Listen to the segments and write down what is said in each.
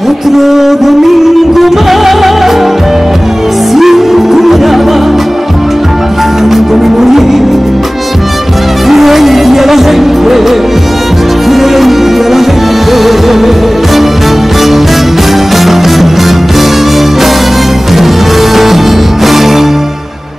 Otro domingo más sin tu mirada, dejándome morir frente a la gente, frente a la gente.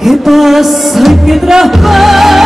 ¿Qué pasa? ¿Qué traspasa?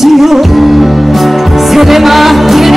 虹を狭き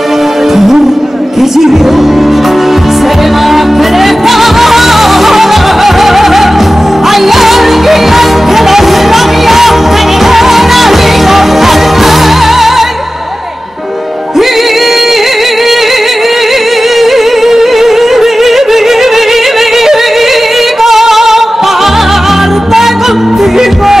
People